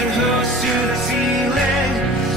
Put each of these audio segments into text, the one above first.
your hooves to the ceiling,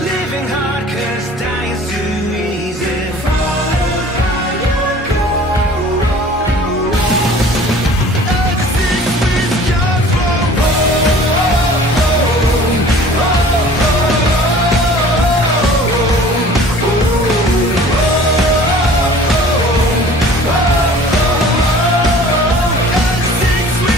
living hard cause